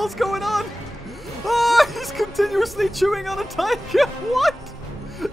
hell's going on? Oh, he's continuously chewing on a tiger. What?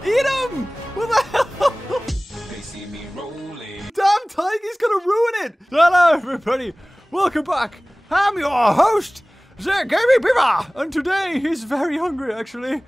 Eat him! What the hell? They see me rolling. Damn, Tiger's gonna ruin it! Hello, everybody. Welcome back. I'm your host, the Gaming Beaver, and today he's very hungry, actually.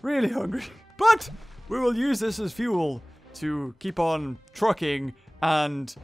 Really hungry. But we will use this as fuel to keep on trucking and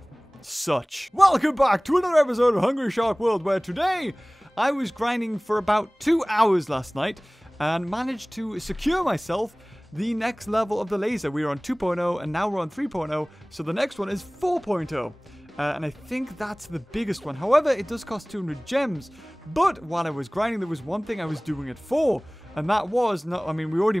such. Welcome back to another episode of Hungry Shark World, where today I was grinding for about two hours last night and managed to secure myself the next level of the laser. We were on 2.0 and now we're on 3.0, so the next one is 4.0. Uh, and I think that's the biggest one. However, it does cost 200 gems. But while I was grinding, there was one thing I was doing it for. And that was, not, I mean, we already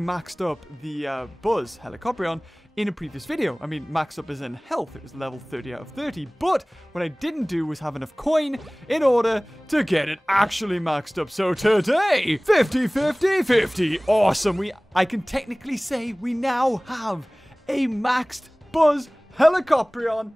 maxed up the uh, Buzz Helicoprion in a previous video. I mean, maxed up as in health. It was level 30 out of 30. But what I didn't do was have enough coin in order to get it actually maxed up. So today, 50, 50, 50. Awesome. We, I can technically say we now have a maxed Buzz Helicoprion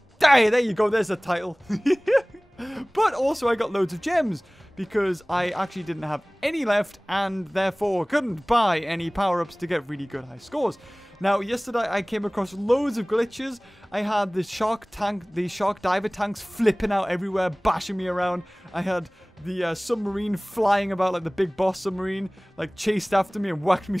Hey, there you go. There's a title. but also I got loads of gems because I actually didn't have any left and therefore couldn't buy any power-ups to get really good high scores. Now, yesterday I came across loads of glitches. I had the shark tank, the shark diver tanks flipping out everywhere, bashing me around. I had the uh, submarine flying about like the big boss submarine, like chased after me and whacked me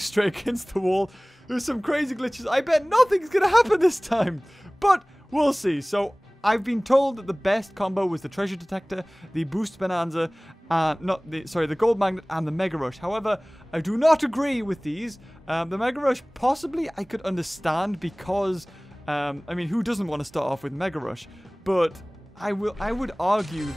straight against the wall. There's some crazy glitches. I bet nothing's gonna happen this time. But we'll see. So I've been told that the best combo was the treasure detector, the boost bonanza, uh, not the sorry, the gold magnet and the mega rush. However, I do not agree with these. Um, the mega rush possibly I could understand because um, I mean, who doesn't want to start off with mega rush? But I will I would argue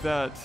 that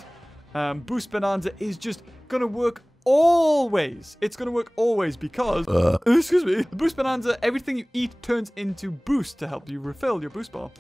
um, boost bonanza is just gonna work always. It's going to work always because, uh. excuse me, Boost Bonanza, everything you eat turns into boost to help you refill your boost bar.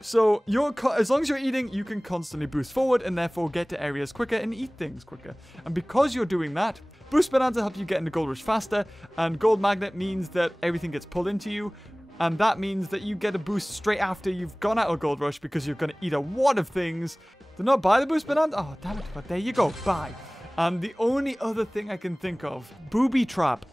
So you're as long as you're eating, you can constantly boost forward and therefore get to areas quicker and eat things quicker. And because you're doing that, Boost Bonanza helps you get into Gold Rush faster, and Gold Magnet means that everything gets pulled into you, and that means that you get a boost straight after you've gone out of Gold Rush because you're going to eat a wad of things. Do not buy the Boost Bonanza? Oh, damn it. But there you go. Buy. And the only other thing I can think of, Booby Trap.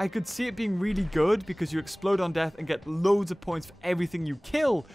I could see it being really good because you explode on death and get loads of points for everything you kill.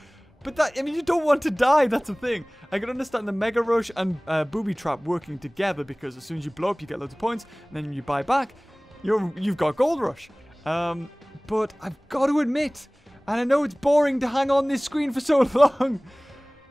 But that, I mean, you don't want to die. That's the thing. I can understand the Mega Rush and uh, Booby Trap working together because as soon as you blow up, you get loads of points. And then you buy back, you're, you've got Gold Rush. Um, but I've got to admit, and I know it's boring to hang on this screen for so long.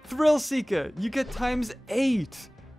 Thrill Seeker, you get times 8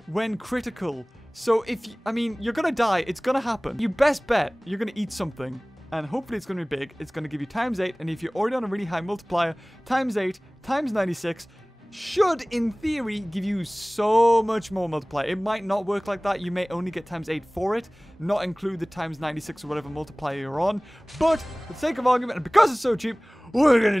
when critical. So if, you, I mean, you're going to die. It's going to happen. You best bet you're going to eat something and hopefully it's going to be big. It's going to give you times 8, and if you're already on a really high multiplier, times 8 times 96 should, in theory, give you so much more multiplier. It might not work like that. You may only get times 8 for it, not include the times 96 or whatever multiplier you're on. But, for the sake of argument, and because it's so cheap, we're going to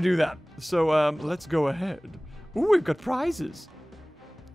do that. So, um, let's go ahead. Ooh, we've got prizes.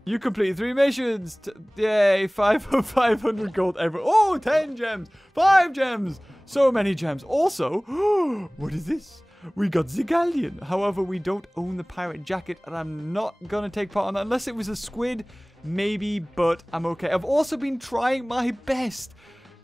You complete three missions. Yay, five, 500 gold ever. Oh, 10 gems. Five gems. So many gems. Also, what is this? We got the galleon. However, we don't own the pirate jacket, and I'm not going to take part on that. Unless it was a squid, maybe, but I'm okay. I've also been trying my best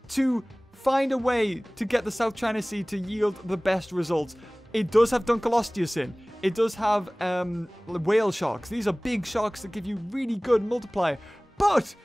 to find a way to get the South China Sea to yield the best results. It does have Dunkleosteus in. It does have um, whale sharks. These are big sharks that give you really good multiplier. But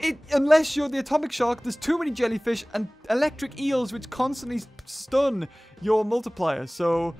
it, unless you're the atomic shark, there's too many jellyfish and electric eels which constantly stun your multiplier. So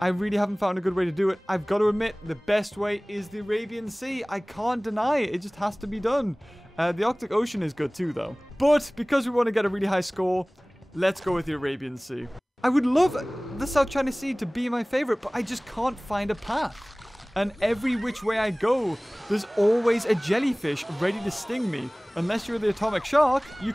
I really haven't found a good way to do it. I've got to admit, the best way is the Arabian Sea. I can't deny it. It just has to be done. Uh, the Arctic Ocean is good too, though. But because we want to get a really high score, let's go with the Arabian Sea. I would love the South China Sea to be my favorite, but I just can't find a path. And every which way I go, there's always a jellyfish ready to sting me. Unless you're the atomic shark, you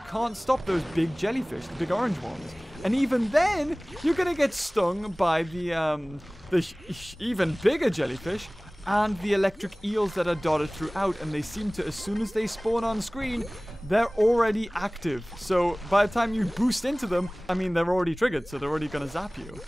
can't stop those big jellyfish, the big orange ones. And even then, you're gonna get stung by the, um, the even bigger jellyfish and the electric eels that are dotted throughout. And they seem to, as soon as they spawn on screen, they're already active. So by the time you boost into them, I mean, they're already triggered, so they're already gonna zap you.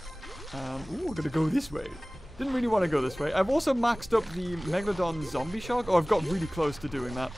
Um, ooh, we're gonna go this way. Didn't really want to go this way. I've also maxed up the Megalodon Zombie Shark. Oh, I've got really close to doing that.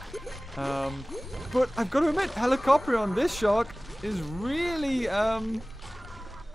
Um, but I've got to admit, Helicoprion, this shark, is really um,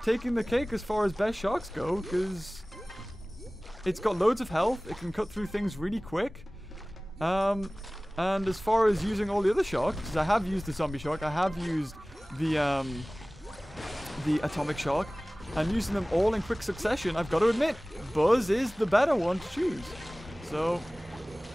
taking the cake as far as best sharks go. Because it's got loads of health. It can cut through things really quick. Um, and as far as using all the other sharks, 'cause I have used the zombie shark, I have used the um, the atomic shark, and using them all in quick succession, I've got to admit, Buzz is the better one to choose. So,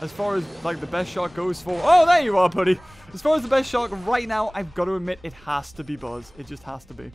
as far as like the best shark goes for, oh, there you are, buddy. As far as the best shark right now, I've got to admit it has to be Buzz. It just has to be.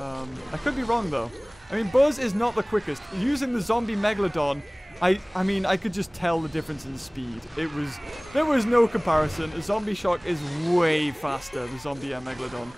Um, I could be wrong though. I mean, Buzz is not the quickest. Using the zombie megalodon, I I mean, I could just tell the difference in speed. It was there was no comparison. A zombie shark is way faster. Than the zombie megalodon.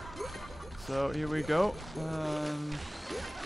So here we go. Um,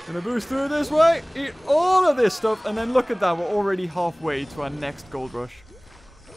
gonna boost through this way, eat all of this stuff, and then look at that. We're already halfway to our next gold rush.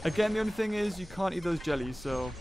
Again, the only thing is you can't eat those jellies, so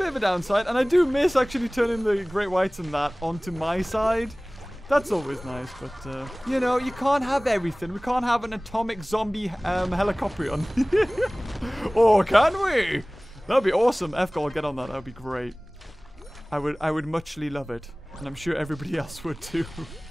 bit of a downside. And I do miss actually turning the great whites and that onto my side. That's always nice, but, uh, you know, you can't have everything. We can't have an atomic zombie um, helicoprion. or can we? That'd be awesome. FGOL, get on that. That would be great. I would, I would muchly love it. And I'm sure everybody else would too.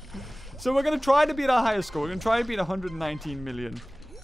so we're going to try to beat our highest score. We're going to try and beat 119 million.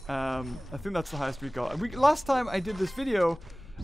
Um, I think that's the highest we got. And we, last time I did this video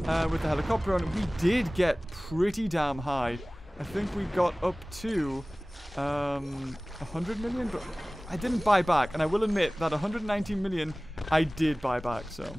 uh, with the helicopter on, we did get pretty damn high. I think we got up to um, 100 million, but I didn't buy back. And I will admit that 119 million, I did buy back, so...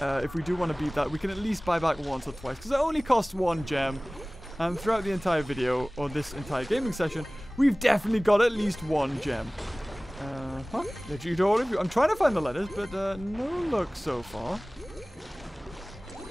Uh, if we do want to beat that, we can at least buy back once or twice. Because it only costs one gem. And throughout the entire video, or this entire gaming session, we've definitely got at least one gem. Uh, huh? Did you do all of you? I'm trying to find the letters, but uh, no luck so far.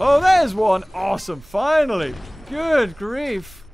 Oh, there's one! Awesome, finally! Good grief!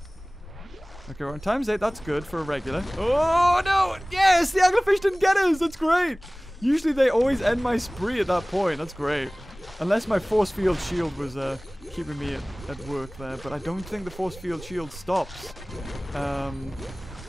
Okay, we're on times 8, that's good for a regular. Oh, no! Yes, the anglerfish didn't get us! That's great! Usually they always end my spree at that point, that's great. Unless my force field shield was uh, keeping me at, at work there, but I don't think the force field shield stops. Um,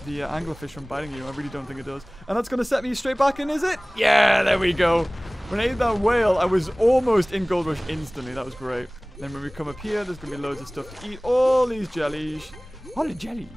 the uh, anglerfish from biting you. I really don't think it does. And that's going to set me straight back in, is it? Yeah, there we go. When I ate that whale, I was almost in Gold Rush instantly. That was great. Then when we come up here, there's going to be loads of stuff to eat. All these jellies. All the jellies.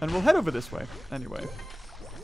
And we'll head over this way. Anyway.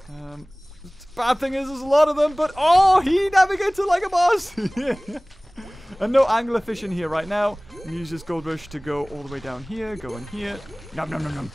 Um, the bad thing is there's a lot of them, but oh, he navigates it like a boss. and no anglerfish in here right now. Use this gold rush to go all the way down here, go in here. Nom nom nom nom.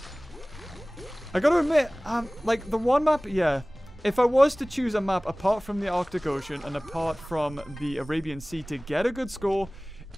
I gotta admit, um, like the one map, yeah. If I was to choose a map apart from the Arctic Ocean and apart from the Arabian Sea to get a good score,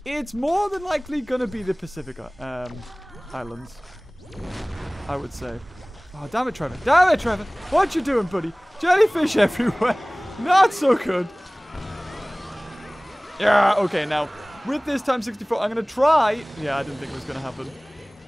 it's more than likely gonna be the Pacific um, Islands. I would say. Oh, damn it, Trevor. Damn it, Trevor. What you doing, buddy? Jellyfish everywhere. Not so good. Yeah, okay, now, with this time 64, I'm going to try... Yeah, I didn't think it was going to happen.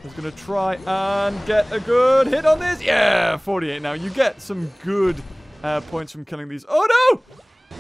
I was going to try and get a good hit on this. Yeah, 48 now. You get some good uh, points from killing these. Oh, no!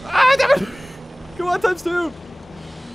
Ah, damn it! Come on, times two.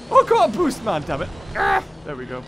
Oh, come on, boost, man, damn it. Ah, there we go.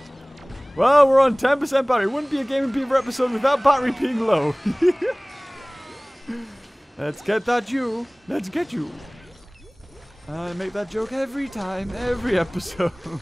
Well, we're on 10% battery. Wouldn't be a Gaming Beaver episode without battery being low. Let's get that you. Let's get you. I make that joke every time, every episode.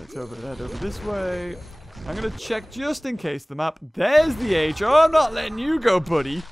Let's over that over this way. I'm going to check just in case the map. There's the H. Oh, I'm not letting you go, buddy.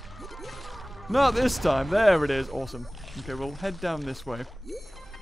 Not this time. There it is. Awesome. Okay, we'll head down this way.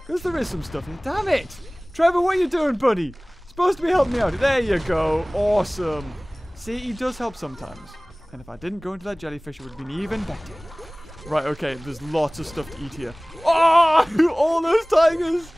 Because there is some stuff in Damn it! Trevor, what are you doing, buddy? Supposed to be helping me out. There you go. Awesome. See, he does help sometimes. And if I didn't go into that jellyfish, it would have been even better. Right, okay. There's lots of stuff to eat here. Oh! All those tigers!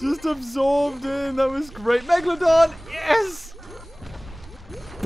Just absorbed in. That was great. Megalodon! Yes!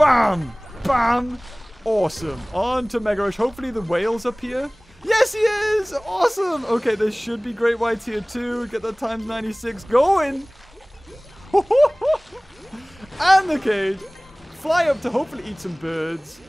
Bam! Bam! Awesome. On to Mega Rush. Hopefully the whale's up here. Yes, he is! Awesome! Okay, there should be great whites here too. Get that times 96 going. and the cage. Fly up to hopefully eat some birds.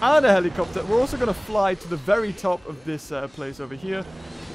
And a helicopter. We're also going to fly to the very top of this uh, place over here.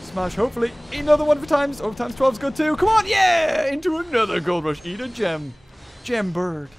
Smash, hopefully. Another one for times. Oh, times 12 is good too. Come on, yeah! Into another gold rush. Eat a gem. Gem bird.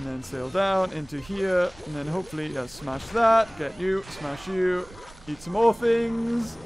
And then sail down into here. And then hopefully, yeah, smash that. Get you. Smash you. Eat some more things.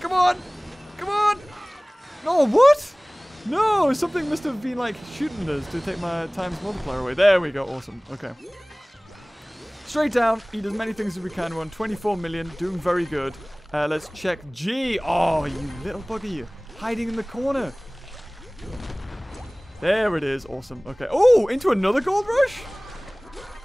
Come on. Come on. No, what? No, something must have been like shooting us to take my times multiplier away. There we go. Awesome. Okay. Straight down. Eat as many things as we can. We're on 24 million. Doing very good. Uh, let's check G. Oh, you little buggy. Hiding in the corner. There it is. Awesome. Okay. Oh, into another gold rush?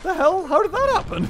The hell? How did that happen?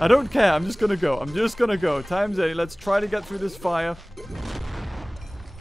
I don't care. I'm just going to go. I'm just going to go. Times 8. Let's try to get through this fire.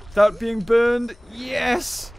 Without being burned. Yes!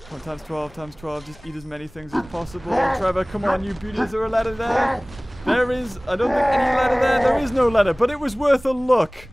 Come on, times 12, times 12. Just eat as many things as possible. Trevor, come on, you beauty. Is there a ladder there? There is. I don't think any ladder there. There is no ladder, but it was worth a look.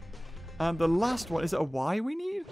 And the last one. Is it a Y we need?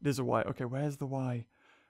It is a Y. Okay, where's the Y?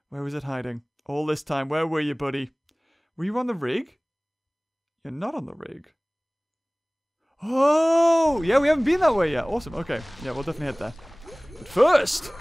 Where was it hiding? All this time. Where were you, buddy? Were you on the rig? You're not on the rig. Oh! Yeah, we haven't been that way yet. Awesome. Okay. Yeah, we'll definitely head there. But first,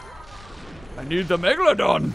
I need the Megalodon.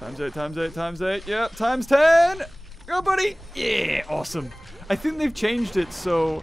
Times 8, times 8, times 8. Yeah, times 10. Go, buddy. Yeah, awesome. I think they've changed it so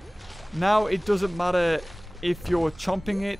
now it doesn't matter if you're chomping it,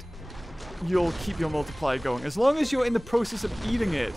you'll keep your multiplier going. As long as you're in the process of eating it,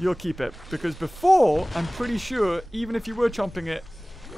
you'll keep it. Because before, I'm pretty sure, even if you were chomping it,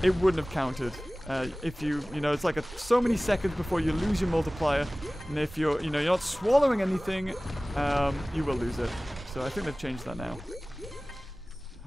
it wouldn't have counted. Uh, if you, you know, it's like a, so many seconds before you lose your multiplier. And if you're, you know, you're not swallowing anything, um, you will lose it. So I think they've changed that now.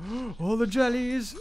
All the jellies.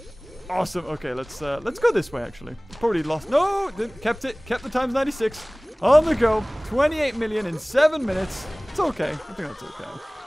Awesome. Okay, let's uh, let's go this way. Actually, probably lost. No, kept it. Kept the times 96. On the go. 28 million in seven minutes. It's okay. I think that's okay.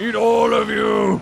Eat all of you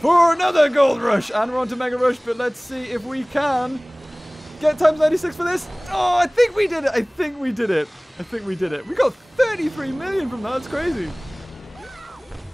for another gold rush. And we're on to mega rush, but let's see if we can get times 96 for this. Oh, I think we did it. I think we did it. I think we did it. We got 33 million from that. That's crazy.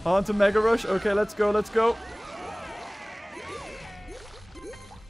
On to mega rush. Okay, let's go. Let's go.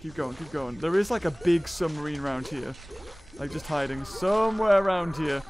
Keep going, keep going. There is like a big submarine around here. Like just hiding somewhere around here.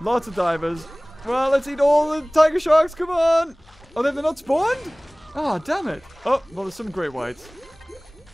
Lots of divers. Well, let's eat all the tiger sharks. Come on. Oh, they're not spawned? Oh, damn it. Oh, well, there's some great whites.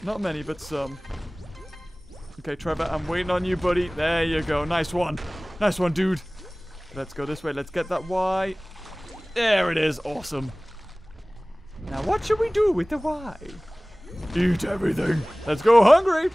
Not many, but some. Okay, Trevor, I'm waiting on you, buddy. There you go. Nice one. Nice one, dude. Let's go this way. Let's get that Y. There it is. Awesome. Now, what should we do with the Y? Eat everything. Let's go hungry.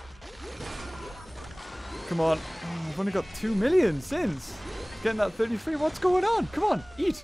Come on. Oh, I've only got 2 million since. Getting that 33. What's going on? Come on. Eat.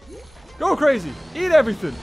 Go crazy. Eat everything.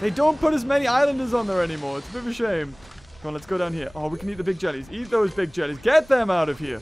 They don't put as many islanders on there anymore. It's a bit of a shame. Come on, let's go down here. Oh, we can eat the big jellies. Eat those big jellies. Get them out of here.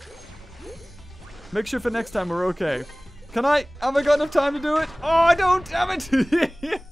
Make sure for next time we're okay. Can I? Have I got enough time to do it? Oh, I don't. Damn it.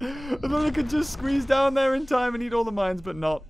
I thought I could just squeeze down there in time and eat all the mines, but not.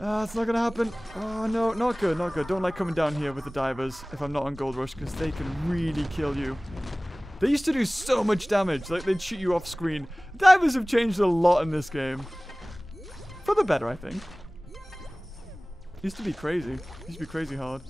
Uh, it's not to happen. Oh, no. Not good. Not good. Don't like coming down here with the divers if I'm not on Gold Rush because they can really kill you. They used to do so much damage. Like, they'd shoot you off screen. Divers have changed a lot in this game. For the better, I think. Used to be crazy. Used to be crazy hard.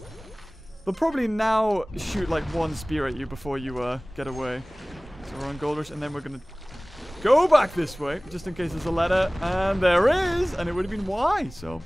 They'll probably now shoot like one spear at you before you uh, get away. So we're on Gold Rush, and then we're to go back this way, just in case there's a letter. And there is! And it would have been Y, so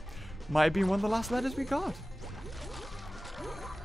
might been one of the last letters we got.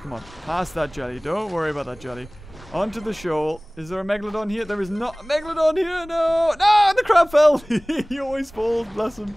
Come on, past that jelly. Don't worry about that jelly. Onto the shoal. Is there a Megalodon here? There is not a Megalodon here. No! No! The crab fell! he always falls. Bless him.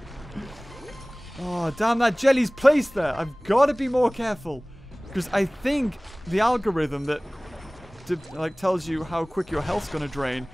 Oh, damn. That jelly's placed there. I've got to be more careful. Because I think the algorithm that like tells you how quick your health's going to drain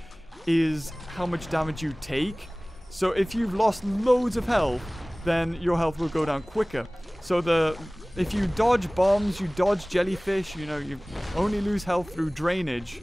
is how much damage you take. So if you've lost loads of health, then your health will go down quicker. So the if you dodge bombs, you dodge jellyfish, you know, you only lose health through drainage.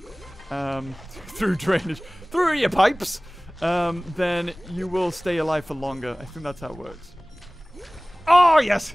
Um, through drainage. Through your pipes! Um, then you will stay alive for longer. I think that's how it works. Oh, yes!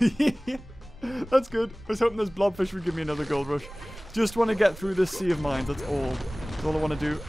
that's good. I was hoping this blobfish would give me another gold rush. Just want to get through this sea of mines. That's all. That's all I want to do.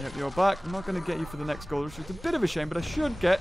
Yep, you're back. I'm not going to get you for the next gold which is a bit of a shame, but I should get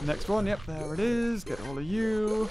the next one. Yep, there it is. Get all of you.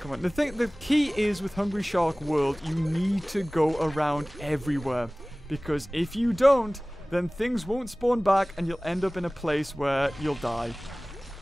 Come on. The thing, the key is with Hungry Shark World, you need to go around everywhere. Because if you don't, then things won't spawn back and you'll end up in a place where you'll die.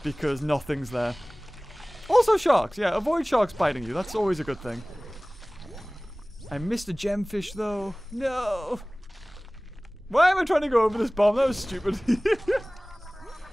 Because nothing's there. Also sharks. Yeah, avoid sharks biting you. That's always a good thing. I missed a gemfish though. No. Why am I trying to go over this bomb? That was stupid.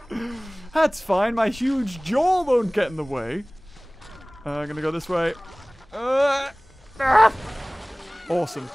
That's fine. My huge jaw won't get in the way. Uh, I'm gonna go this way. Uh, ah! Awesome.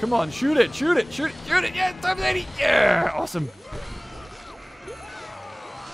Come on, shoot it, shoot it, shoot it, shoot it. Yeah, times 80. Yeah, awesome.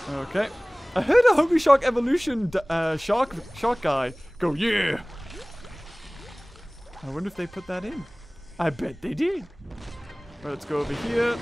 Okay. I heard a Hungry Shark Evolution uh, shark shark guy go, yeah. I wonder if they put that in. I bet they did. Let's go over here.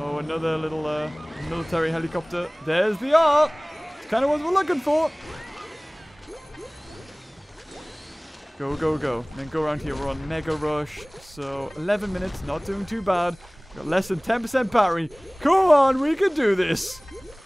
Oh, another little uh, military helicopter. There's the art. It's kind of what we're looking for. Go, go, go. And Then go around here. We're on Mega Rush. So 11 minutes. Not doing too bad. Got less than 10% battery. Come on, we can do this.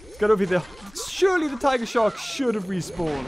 Let's get over here. Surely the tiger shark should have respawned.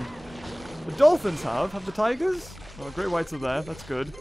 The dolphins have. Have the tigers? Oh, great whites are there. That's good.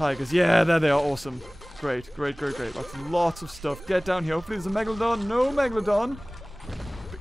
Tigers. Yeah, there they are. Awesome. Great, great, great, great. Lots, lots of stuff. Get down here. Hopefully there's a Megalodon. No Megalodon.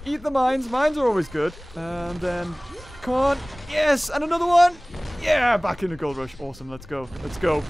Eat the mines. Mines are always good. And then... Come on. Yes! And another one! Yeah! Back in the gold rush. Awesome. Let's go. Let's go.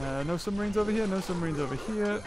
Uh, no submarines over here. No submarines over here.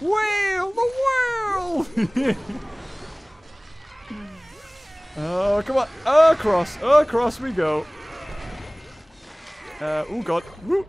Whale! The whale! oh, come on. Across. Across we go. Uh, oh god.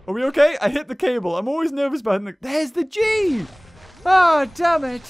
Are we okay? I hit the cable. I'm always nervous about it. There's the G! Oh, damn it.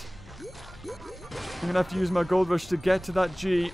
I'm gonna have to use my gold rush to get to that G.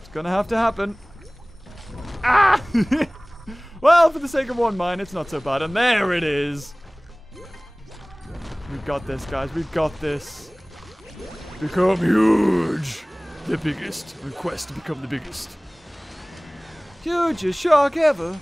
It's gonna have to happen. Ah! well, for the sake of one mine, it's not so bad. And there it is. We've got this, guys. We've got this. Become huge. The biggest. Request to become the biggest. Hugest shark ever.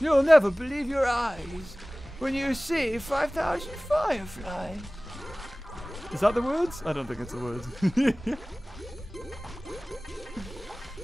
You'll never believe your eyes when you see 5,000 fireflies. Is that the words? I don't think it's the words.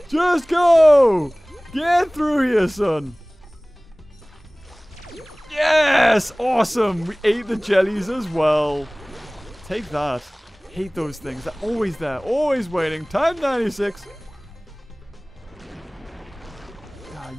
Just go! Get through here, son. Yes! Awesome! We ate the jellies as well. Take that. Hate those things. They're always there. Always waiting. Time 96.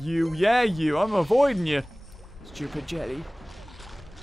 You. Yeah, you. I'm avoiding you. Stupid jelly.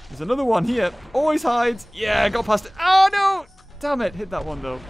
There's another one here. Always hides. Yeah, got past it. Oh, no. Damn it. Hit that one, though.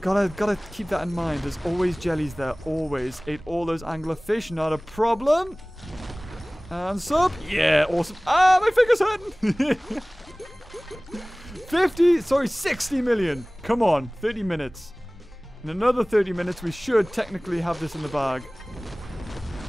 Gotta, gotta keep that in mind. There's always jellies there. Always. Ate all those anglerfish. Not a problem. And sub. Yeah, awesome. Ah, my finger's hurting. 50, sorry, 60 million. Come on, 30 minutes. In another 30 minutes, we should technically have this in the bag.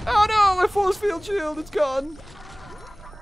Oh no, my force field shield, it's gone.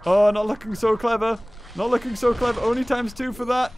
Oh, not looking so clever. Not looking so clever. Only times two for that.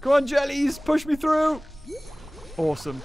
Come on, jellies, push me through. Awesome.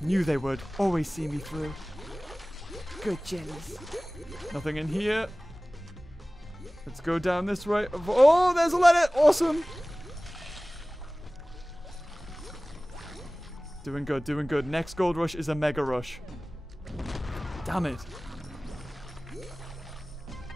Knew they would. Always see me through. Good jellies. Nothing in here. Let's go down this way. Oh, there's a letter. Awesome. Doing good, doing good. Next gold rush is a mega rush. Damn it.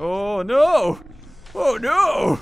Oh, no! Oh, no!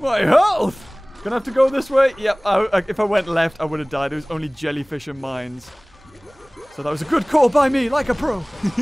My health! Gonna have to go this way? Yep, I, I, if I went left, I would have died. It was only jellyfish and mines. So that was a good call by me, like a pro.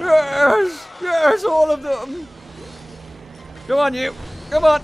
yes! Yes, all of them! Come on, you! Come on!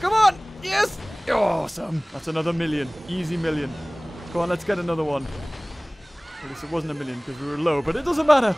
Come on! Yes! Awesome! That's another million. Easy million. Come on, let's get another one. At least it wasn't a million because we were low, but it doesn't matter.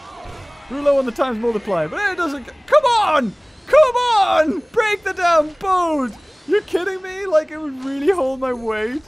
We're low on the times multiplier, but it doesn't... Come on! Come on! Break the damn boat! You kidding me? Like, it would really hold my weight?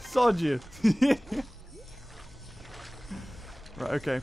Sod you. right, okay.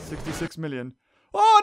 66 million. Oh,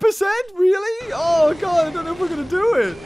no! 5%? Really? Oh, God, I don't know if we're going to do it.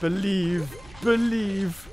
Believe. Believe.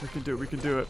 We can do it. We can do it.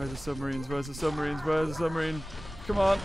Where's the submarines? Where's the submarines? Where's the submarine? Come on.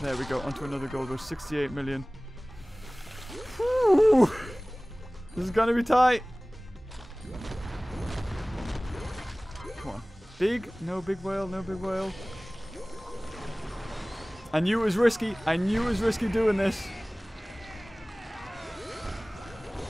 There we go. Onto another gold rush. 68 million. Whew. This is going to be tight. Come on. Big? No big whale. No big whale. I knew it was risky. I knew it was risky doing this.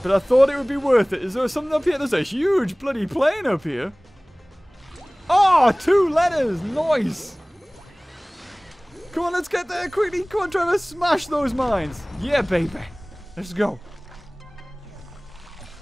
But I thought it would be worth it. Is there something up here? There's a huge bloody plane up here. Oh, two letters. Nice. Come on, let's get there quickly. Come on, Trevor. Smash those mines. Yeah, baby. Let's go.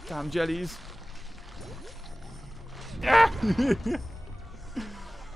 Damn jellies. Yeah.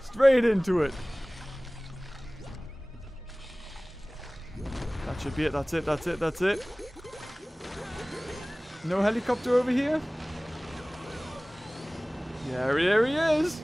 Straight into it. That should be it. That's it. That's it. That's it. No helicopter over here? Yeah, there he is.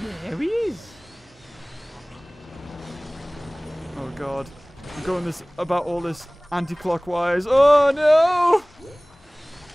There he is. Oh god. I'm going this about all this anti-clockwise. Oh no!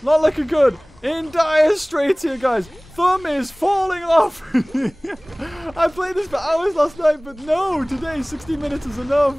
Not looking good. In dire straits here, guys. Thumb is falling off. I played this for hours last night, but no, today 60 minutes is enough.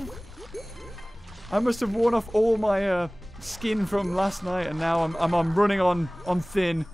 I must have worn off all my uh, skin from last night, and now I'm, I'm, I'm running on, on thin.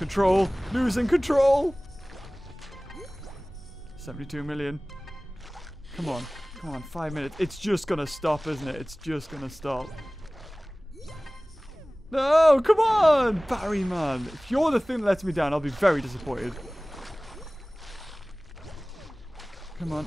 Control. Losing control. 72 million. Come on. Come on. Five minutes. It's just going to stop, isn't it? It's just going to stop. No, come on, Barry, man. If you're the thing that lets me down, I'll be very disappointed. Come on.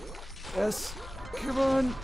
Yes. Come on.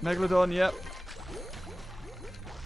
Megalodon, yep.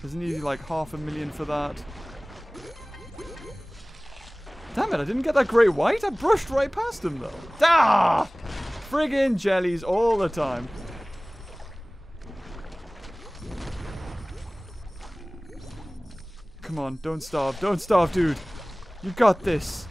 Doesn't need like half a million for that. Damn it, I didn't get that great white. I brushed right past him, though. Ah! Friggin' jellies all the time. Come on, don't starve. Don't starve, dude. You got this.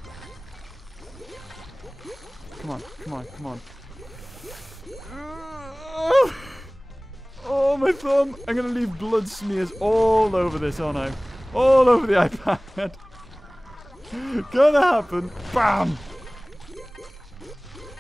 Come on, come on, come on. Oh, my thumb. I'm going to leave blood smears all over this, aren't I? All over the iPad. Gonna happen. Bam!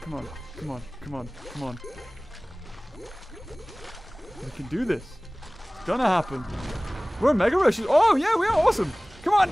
Come on, come on, come on, come on. We can do this. It's gonna happen. We're mega rushes. Oh, yeah, we are awesome. Come on.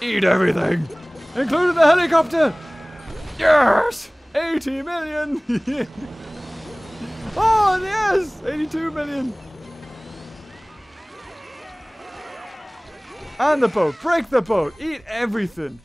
Eat everything, including the helicopter. Yes! 80 million. oh, yes! 82 million. And the boat. Break the boat. Eat everything.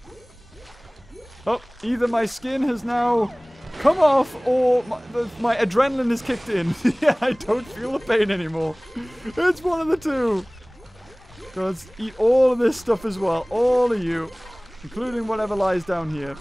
Oh, either my skin has now come off or my, my adrenaline has kicked in. yeah, I don't feel the pain anymore. It's one of the two. Let's eat all of this stuff as well. All of you. Including whatever lies down here.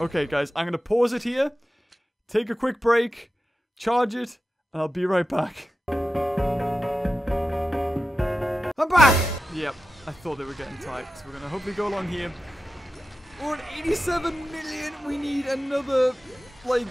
Okay, guys. I'm going to pause it here. Take a quick break. Charge it. And I'll be right back. I'm back! Yep, I thought they were getting tight. So we're going to hopefully go along here. We're at 87 million. We need another, like,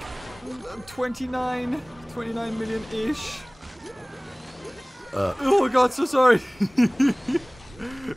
29, 29 million-ish. Uh. Oh, God, so sorry.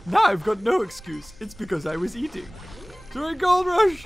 now I've got no excuse. It's because I was eating. During Gold Rush.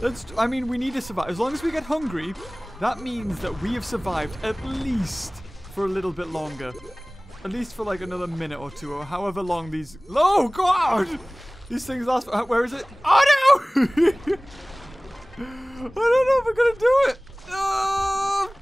That's, I mean, we need to survive. As long as we get hungry, that means that we have survived at least for a little bit longer. At least for like another minute or two, or however long these... Oh, God! These things last... For, where is it? Oh, no! I don't know if we're going to do it. Ah! Oh,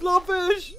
blowfish!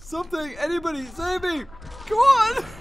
Something! Anybody, save me! Come on!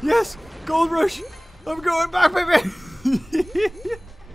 Yes! Gold rush! I'm going back, baby!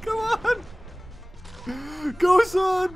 Come on! Go, son!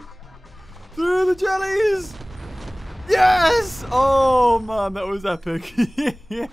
Through the jellies! Yes! Oh, man, that was epic.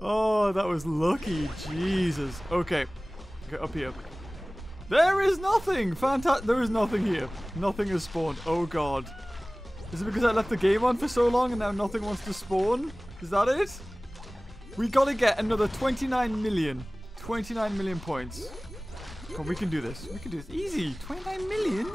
oh, that was lucky. Jesus. Okay. Get up here. There is nothing! Fantastic. There is nothing here. Nothing has spawned. Oh, God. Is it because I left the game on for so long and now nothing wants to spawn? Is that it? We gotta get another 29 million. 29 million points. Come on, we can do this. We can do this. Easy. 29 million?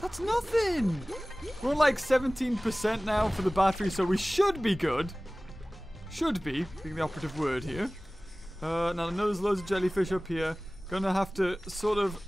That's nothing. We're like 17% now for the battery, so we should be good. Should be, being the operative word here. Uh, now I know there's loads of jellyfish up here. Gonna have to sort of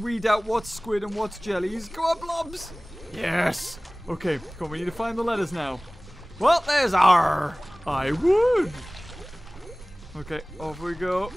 weed out what's squid and what's jellies. Go on, blobs! Yes! Okay, come on, we need to find the letters now. Well, there's R. I would. Okay, off we go.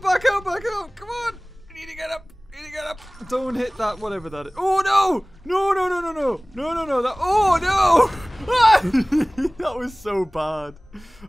Back out, back out. Come on. We need to get up. Need to get up. Don't hit that, whatever that is. Oh, no! No, no, no, no, no. No, no, no. That, oh, no! That was so bad.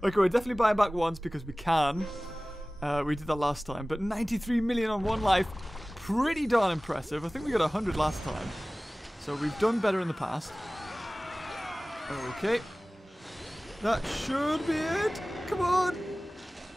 Okay, we're definitely buying back once because we can. Uh, we did that last time. But 93 million on one life. Pretty darn impressive. I think we got 100 last time. So we've done better in the past. Okay. That should be it. Come on.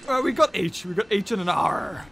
Uh, we got H. We got H and an R.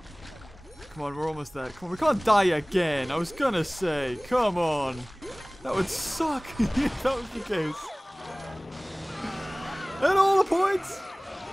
Come on, we're almost there. Come on, we can't die again. I was gonna say, come on. That would suck if that was the case. And all the points.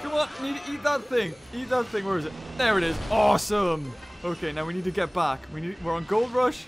Come on, we need to eat that thing. Eat that thing. Where is it? There it is. Awesome. Okay, now we need to get back. We need. We're on Gold Rush.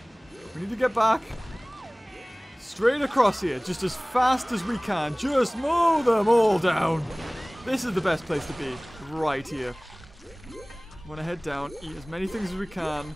We need to get back. Straight across here, just as fast as we can. Just mow them all down. This is the best place to be. Right here. Want to head down, eat as many things as we can.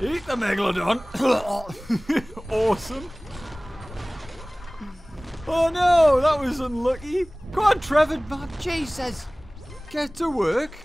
Eat the Megalodon! awesome. Oh no, that was unlucky. Come on, Trevor. Oh, Jesus. Get to work.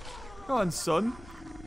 Come on, son.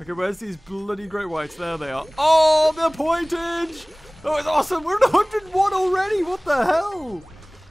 Okay, where's these bloody great whites? There they are. Oh, the pointage! That was awesome. We're at 101 already. What the hell?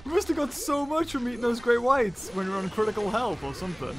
We must have got so much from eating those great whites when we are on critical health or something.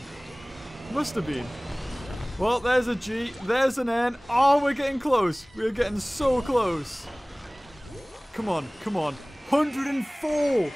Must have been. Well, there's a G. There's an N. Oh, we're getting close. We're getting so close. Come on. Come on. 104.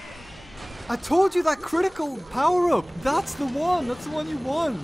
I told you that critical power-up. That's the one. That's the one you want.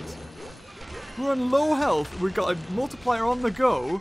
We're on low health. We got a multiplier on the go.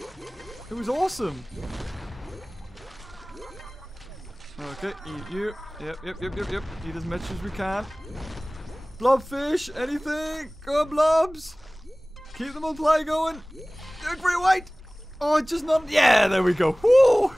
It was awesome. Okay, eat you. Yep, yep, yep, yep, yep. Eat as much as we can. Blobfish, anything? Go blobs. Keep the multiplier going. Look very white. Oh, just not. Yeah, there we go.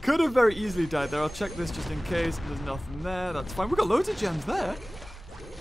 Could have very easily died there. I'll check this just in case. There's nothing there. That's fine. We've got loads of gems there.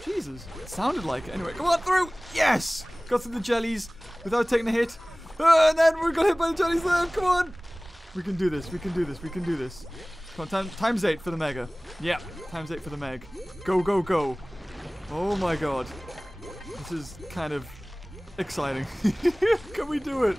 Jesus. It sounded like it. Anyway, come on through. Yes! Got through the jellies without taking a hit. Uh, and then we got hit by the jellies there. Come on. We can do this. We can do this. We can do this. Come on, time, times eight for the mega. Yeah, times eight for the meg. Go, go, go. Oh my god. This is kind of exciting. can we do it?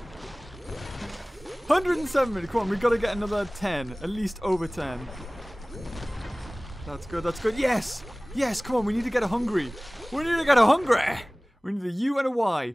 107. Come on, we got to get another 10. At least over 10. That's good. That's good. Yes! Yes, come on. We need to get a hungry. We need to get a hungry. We need a U and a Y.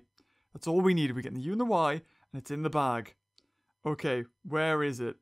That's all we need. We get the U and the Y, and it's in the bag. Okay, where is it?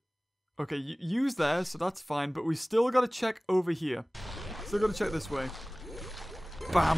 Okay, U's there, so that's fine. But we still got to check over here. Still got to check this way. Bam.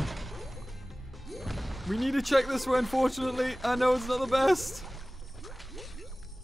We need to check this way, unfortunately. I know it's not the best.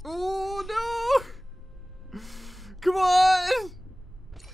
Oh, no. Come on.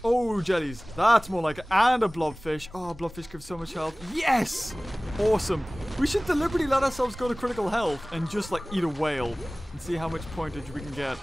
Oh, jellies. That's more like it. And a blobfish. Oh, blobfish gives so much health. Yes! Awesome. We should deliberately let ourselves go to critical health and just, like, eat a whale and see how much pointage we can get.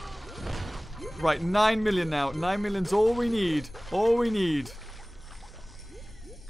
Right, 9 million now. 9 million's all we need. All we need.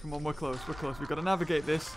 Come on, we're close. We're close. We've got to navigate this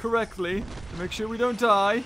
correctly to make sure we don't die.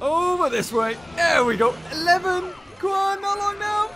Over this way. There we go. 11. Come on, not long now.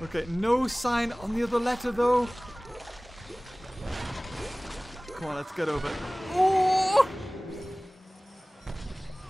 Okay, no sign on the other letter, though. Come on, let's get over. Oh!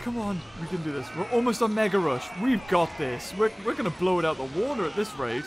Come on, we can do this. We're almost on Mega Rush. We've got this. We're, we're going to blow it out the water at this rate.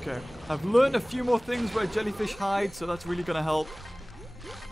Okay. I've learned a few more things where jellyfish hide, so that's really going to help.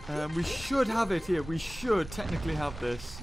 Um, we should have it here. We should technically have this.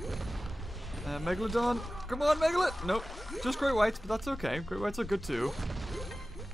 Uh, Megalodon. Come on, Megalodon. Nope. Just Great Whites, but that's okay. Great Whites are good too.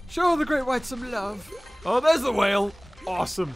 Show the Great Whites some love. Oh, there's the whale. Awesome.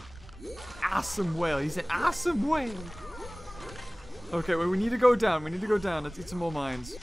Awesome whale. He's an awesome whale. Okay, well, we need to go down. We need to go down. Let's eat some more mines.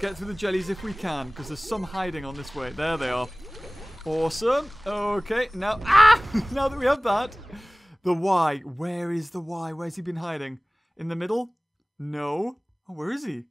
Get through the jellies if we can, because there's some hiding on this way. There they are. Awesome. Okay, now... Ah! now that we have that... The Y. Where is the Y? Where's he been hiding? In the middle? No. Oh, where is he?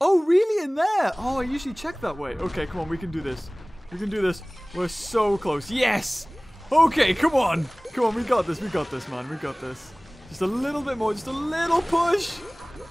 Oh, really? In there? Oh, I usually check that way. Okay, come on. We can do this. We can do this. We're so close. Yes! Okay, come on. Come on, we got this. We got this, man. We got this. Just a little bit more. Just a little push.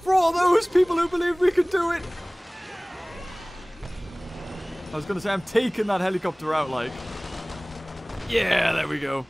For all those people who believe we could do it. I was to say, I'm taking that helicopter out, like. Yeah, there we go.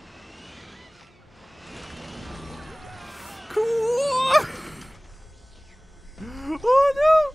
Cool. Oh no!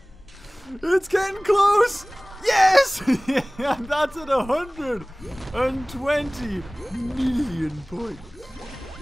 It's getting close! Yes! and that's at 120 million points.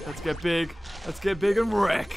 Let's get big. Let's get big and wreck.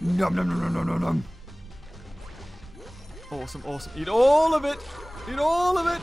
Nom nom nom nom nom nom. Awesome, awesome. Eat all of it! Eat all of it!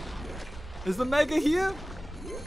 Is the mega here?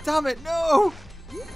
Damn it, no!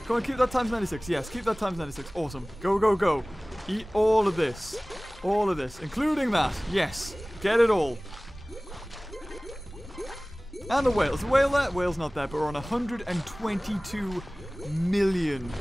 Come on, keep that times 96. Yes, keep that times 96. Awesome. Go, go, go. Eat all of this. All of this, including that. Yes. Get it all. And the whale. Is the whale there? Whale's not there, but we're on 122 million.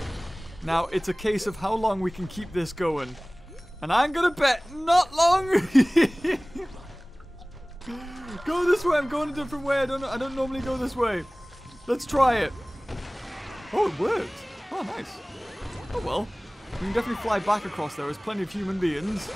Now, it's a case of how long we can keep this going. And I'm gonna bet not long. go this way. I'm going a different way. I don't. I don't normally go this way. Let's try it. Oh, it worked. Oh, nice. Oh well. We can definitely fly back across there. There's plenty of human beings.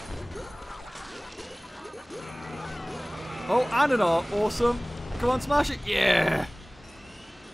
Oh, and an art. Awesome. Come on, smash it. Yeah.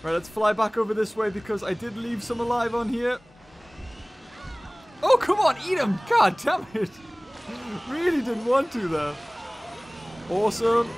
Right, let's fly back over this way because I did leave some alive on here. Oh, come on, eat them. God damn it. really didn't want to, though. Awesome.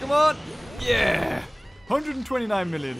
Come on. Yeah. 129 million.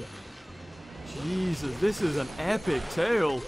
Jesus, this is an epic tale.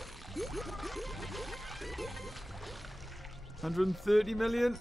130 million.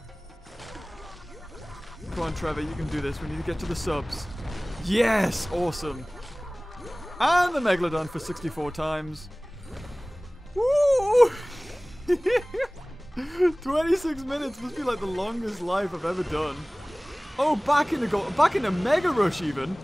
Come on, Trevor, you can do this. We need to get to the subs. Yes! Awesome. And the Megalodon for 64 times. Woo! 26 minutes must be like the longest live I've ever done. Oh, back in the go back in a Mega Rush even.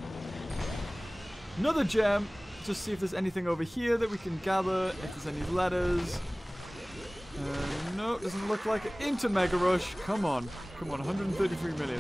Another gem. Just see if there's anything over here that we can gather. If there's any letters. Uh, no, doesn't look like it. Into Mega Rush. Come on. Come on, 133 million.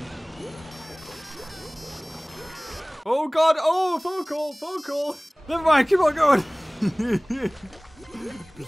Oh god, oh, phone call, phone call. Never mind, keep on going.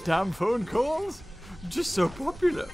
Damn phone calls. Just so popular.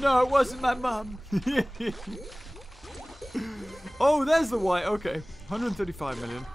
No, it wasn't my mum. oh, there's the white. Okay, 135 million.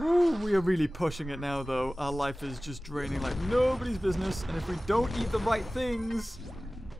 Ooh, we are really pushing it now, though. Our life is just draining like nobody's business. And if we don't eat the right things,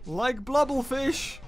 like Blubblefish,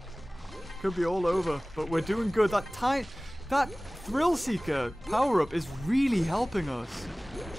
could be all over. But we're doing good. That time, that Thrill Seeker power-up is really helping us.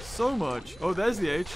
So much. Oh, there's the H.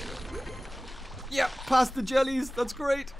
Yeah, past the jellies. That's great.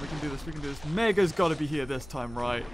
We can do this. We can do this. Mega's got to be here this time, right?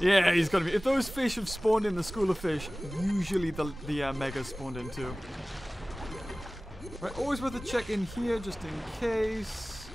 Yeah, he's got to be. If those fish have spawned in the school of fish, usually the, the uh, Mega's spawned in too. Right, always worth a check in here just in case.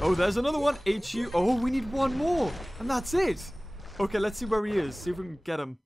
Oh, there's another one. HU. Oh, we need one more. And that's it. Okay, let's see where he is. See if we can get him.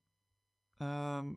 Um.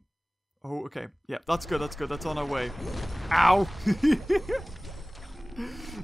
Oh, okay. Yeah, that's good. That's good. That's on our way. Ow.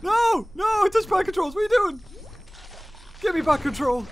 no! No! Touch back controls. What are you doing? Give me back control.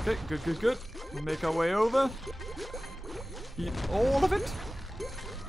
Okay, good, good, good. We make our way over. Eat all of it.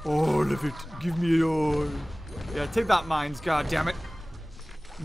All of it. Give me all. Yeah, take that, mines. God damn it.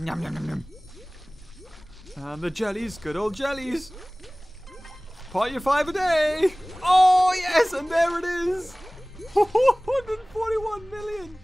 Yum, yum, yum, yum. And the jellies. Good old jellies. Party of five a day. Oh, yes. And there it is. 141 million.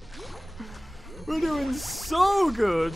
We're doing so good.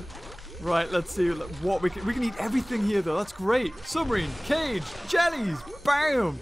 Right, let's see what we can. We can eat everything here, though. That's great. Submarine, cage, jellies, bam!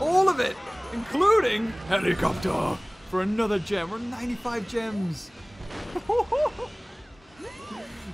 All of it, including helicopter for another gem. We're 95 gems.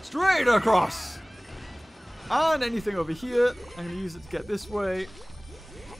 Straight across. And anything over here, I'm going to use it to get this way.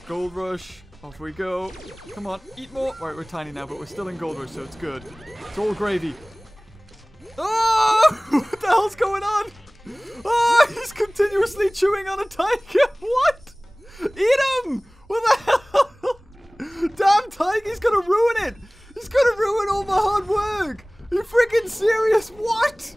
Gold rush. Off we go. Come on, eat more. Right, we're tiny now, but we're still in gold rush, so it's good. It's all gravy. Oh! What the hell's going on? Oh, he's continuously chewing on a tiger. What? Eat him! What the hell? Damn tiger, he's gonna ruin it. He's gonna ruin all my hard work. Are you freaking serious? What?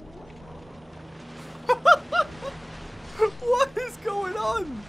what is going on?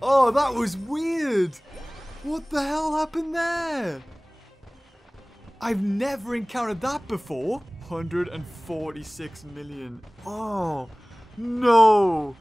Oh, that was weird. What the hell happened there? I've never encountered that before. 146 million. Oh, no.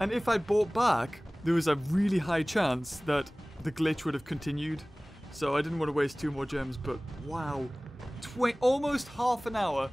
And if I bought back, there was a really high chance that the glitch would have continued. So I didn't want to waste two more gems, but wow. Tw almost half an hour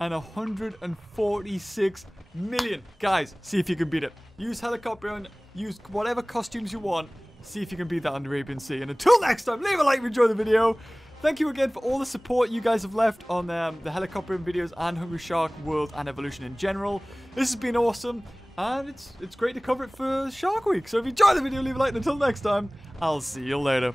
and 146 million. Guys, see if you can beat it. Use Helicoprion and use whatever costumes you want. See if you can beat that on Arabian Sea. And until next time, leave a like if you the video. Thank you again for all the support you guys have left on um, the Helicoprion videos and Hungry Shark World and Evolution in general. This has been awesome. And it's it's great to cover it for Shark Week. So if you enjoyed the video, leave a like. And until next time, I'll see you later.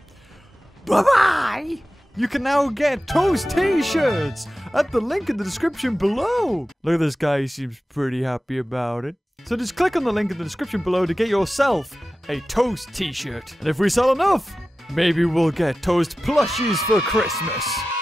Bye-bye! You can now get Toast t-shirts at the link in the description below. Look at this guy, he seems pretty happy about it. So just click on the link in the description below to get yourself a Toast t-shirt. And if we sell enough, maybe we'll get Toast plushies for Christmas.